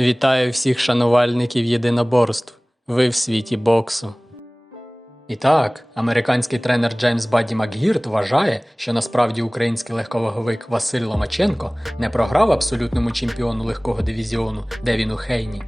Вітаю всіх шанувальників єдиноборств. Ви в світі боксу. І так, американський тренер Джеймс Бадді Макгірт вважає, що насправді український легковаговик Василь Ломаченко не програв абсолютному чемпіону легкого дивізіону Девіну Хейні.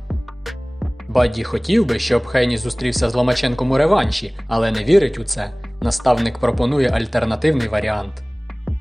Бадді хотів би, щоб Хейні зустрівся з Ломаченком у реванші, але не вірить у це. Наставник пропонує альтернативний варіант.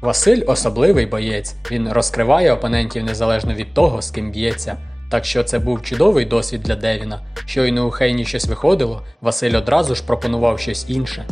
Василь особливий боєць, він розкриває опонентів незалежно від того, з ким б'ється. Так що це був чудовий досвід для Девіна. Щойно у Хейні щось виходило, Василь одразу ж пропонував щось інше.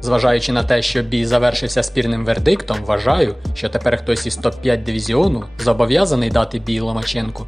Зважаючи на те, що бій завершився спірним вердиктом, вважаю, що тепер хтось із топ-5 дивізіону зобов'язаний дати бій Ломаченку.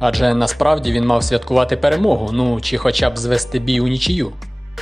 Адже насправді він мав святкувати перемогу, ну чи хоча б звести бій у нічию.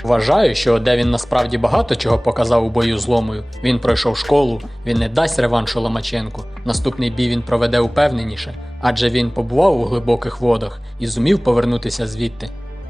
Вважаю, що Девін насправді багато чого показав у бою з Ломою. Він пройшов школу, він не дасть реваншу Ломаченку. Наступний бій він проведе упевненіше, адже він побував у глибоких водах і зумів повернутися звідти.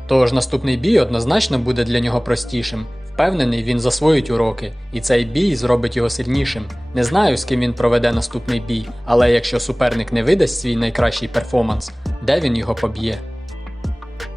Тож наступний бій однозначно буде для нього простішим. Впевнений, він засвоїть уроки, і цей бій зробить його сильнішим. Не знаю, з ким він проведе наступний бій, але якщо суперник не видасть свій найкращий перформанс, де він його поб'є.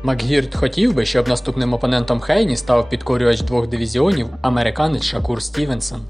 Макгірт хотів би, щоб наступним опонентом Хейні став підкорювач двох дивізіонів американець Шакур Стівенсон.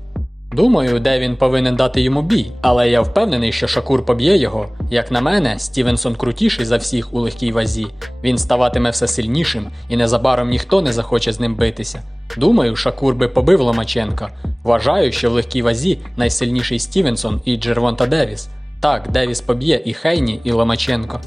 Думаю, де він повинен дати йому бій, але я впевнений, що Шакур поб'є його. Як на мене, Стівенсон крутіший за всіх у легкій вазі. Він ставатиме все сильнішим, і незабаром ніхто не захоче з ним битися. Думаю, Шакур би побив Ломаченка. Вважаю, що в легкій вазі найсильніший Стівенсон і Джервонта Девіс. Так, Девіс поб'є і Хейні, і Ломаченко.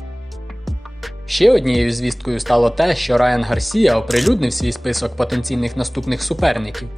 Ще однією звісткою стало те, що Райан Гарсія оприлюднив свій список потенційних наступних суперників.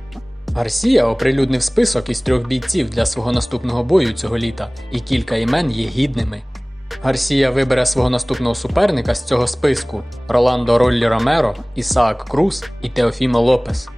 Гарсія оприлюднив список із трьох бійців для свого наступного бою цього літа, і кілька імен є гідними. Гарсія вибере свого наступного суперника з цього списку Роландо Роллі Ромеро, Ісаак Круз і Теофімо Лопес.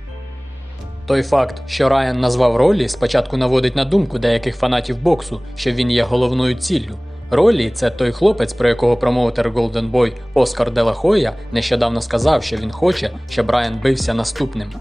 Той факт, що Райан назвав Роллі, спочатку наводить на думку деяких фанатів боксу, що він є головною ціллю. Роллі це той хлопець, про якого промоутер Golden Boy Оскар Делахоя нещодавно сказав, що він хоче, щоб Райан бився наступним.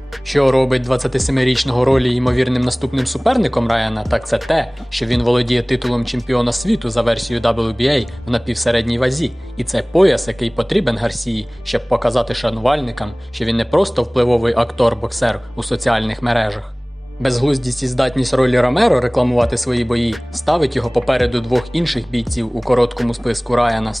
Що робить 27-річного ролі ймовірним наступним суперником Райана, так це те, що він володіє титулом чемпіона світу за версією WBA в напівсередній вазі, і це пояс, який потрібен Гарсії, щоб показати шанувальникам, що він не просто впливовий актор-боксер у соціальних мережах. Безглуздість і здатність ролі Ромеро рекламувати свої бої ставить його попереду двох інших бійців у короткому списку Райана з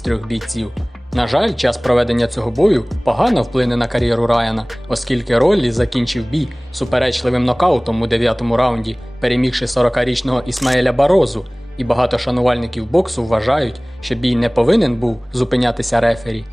трьох бійців. На жаль, час проведення цього бою погано вплине на кар'єру Райана, оскільки Роллі закінчив бій суперечливим нокаутом у дев'ятому раунді, перемігши 40-річного Ісмаеля Барозу, і багато шанувальників боксу вважають, що бій не повинен був зупинятися рефері.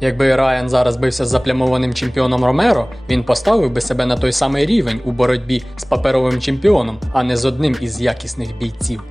Якби Райан зараз бився з заплямованим чемпіоном Ромеро, він поставив би себе на той самий рівень у боротьбі з паперовим чемпіоном, а не з одним із якісних бійців.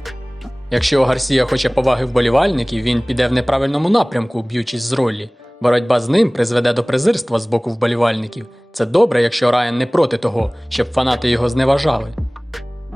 Якщо Гарсія хоче поваги вболівальників, він піде в неправильному напрямку, б'ючись з ролі. Боротьба з ним призведе до презирства з боку вболівальників. Це добре, якщо Райан не проти того, щоб фанати його зневажали.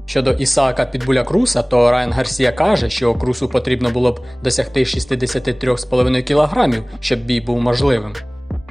Щодо Ісаака Підбуля Круса, то Райан Гарсія каже, що Крусу потрібно було б досягти 63,5 кг, щоб бій був можливим.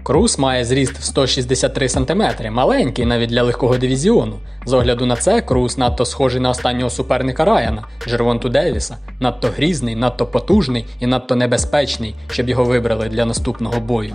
Крус має зріст в 163 см, маленький навіть для легкого дивізіону. З огляду на це, Крус надто схожий на останнього суперника Райана, Джервонту Девіса, надто грізний, надто потужний і надто небезпечний, щоб його вибрали для наступного бою.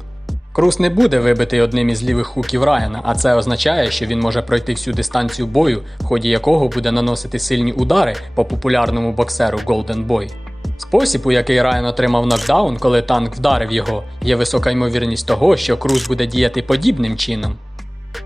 Крус не буде вибитий одним із лівих хуків Райана, а це означає, що він може пройти всю дистанцію бою, в ході якого буде наносити сильні удари по популярному боксеру Golden Boy. Спосіб, у який Райан отримав нокдаун, коли танк вдарив його, є висока ймовірність того, що Круз буде діяти подібним чином.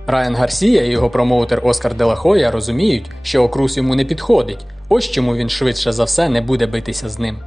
Райан Гарсія і його промоутер Оскар Делахоя розуміють, що Окрус йому не підходить, ось чому він швидше за все не буде битися з ним.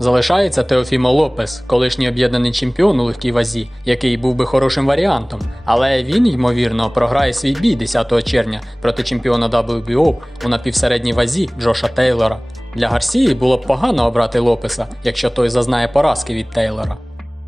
Залишається Теофімо Лопес, колишній об'єднаний чемпіон у легкій вазі, який був би хорошим варіантом, але він, ймовірно, програє свій бій 10 червня проти чемпіона WBO у напівсередній вазі Джоша Тейлора. Для Гарсії було б погано обрати Лопеса, якщо той зазнає поразки від Тейлора.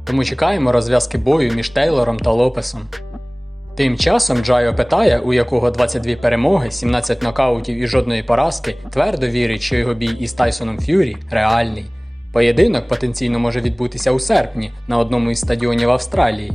Тому чекаємо розв'язки бою між Тейлором та Лопесом. Тим часом Джайо питає, у якого 22 перемоги, 17 нокаутів і жодної поразки, твердо вірить, що його бій із Тайсоном Ф'юрі реальний. Поєдинок потенційно може відбутися у серпні на одному із стадіонів Австралії.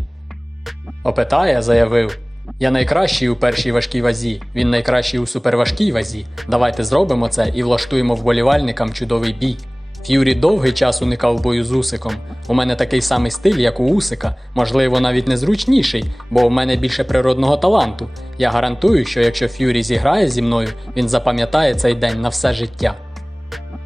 Опитає заявив: Я найкращий у першій важкій вазі, він найкращий у суперважкій вазі. Давайте зробимо це і влаштуємо вболівальникам чудовий бій. Ф'юрі довгий час уникав бою з Усиком. У мене такий самий стиль, як у Усика, можливо, навіть незручніший, бо у мене більше природного таланту. Я гарантую, що якщо Ф'юрі зіграє зі мною, він запам'ятає цей день на все життя.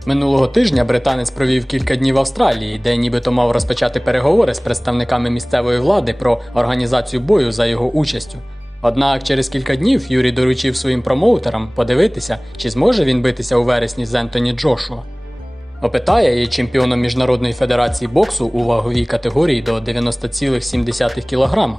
Минулого тижня британець провів кілька днів в Австралії, де нібито мав розпочати переговори з представниками місцевої влади про організацію бою за його участю. Однак через кілька днів Ф'юрі доручив своїм промоутерам подивитися, чи зможе він битися у вересні з Ентоні Джошуа. Опитає є чемпіоном Міжнародної федерації боксу у ваговій категорії до 90,7 кг.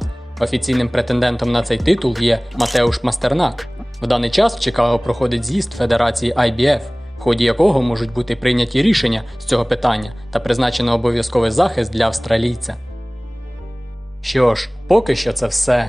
Офіційним претендентом на цей титул є Матеуш Мастернак. В даний час в Чикаго проходить з'їзд Федерації IBF, в ході якого можуть бути прийняті рішення з цього питання та призначено обов'язковий захист для австралійця. Що ж, поки що це все.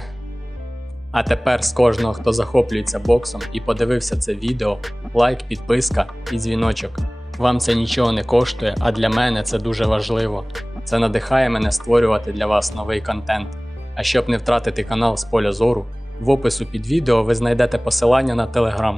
А тепер з кожного, хто захоплюється боксом і подивився це відео, лайк, підписка і дзвіночок. Вам це нічого не коштує, а для мене це дуже важливо. Це надихає мене створювати для вас новий контент. А щоб не втратити канал з поля зору, в опису під відео ви знайдете посилання на Telegram.